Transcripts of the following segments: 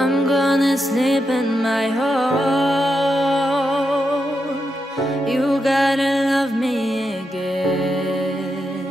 I'm gonna sleep in my home. You gotta love me again.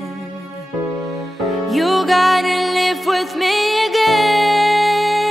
You gotta live with me again.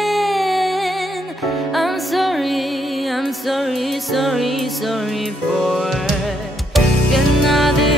I'm sorry, I'm sorry, sorry, sorry for another.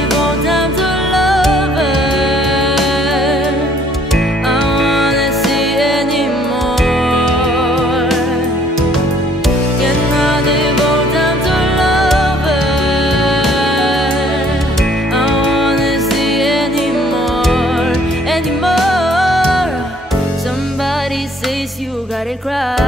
says you gotta cry.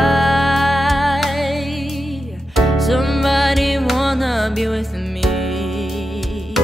Somebody wanna be with me.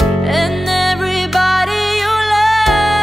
And everybody you lost.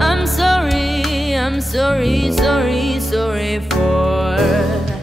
I'm sorry, I'm sorry, sorry, sorry for.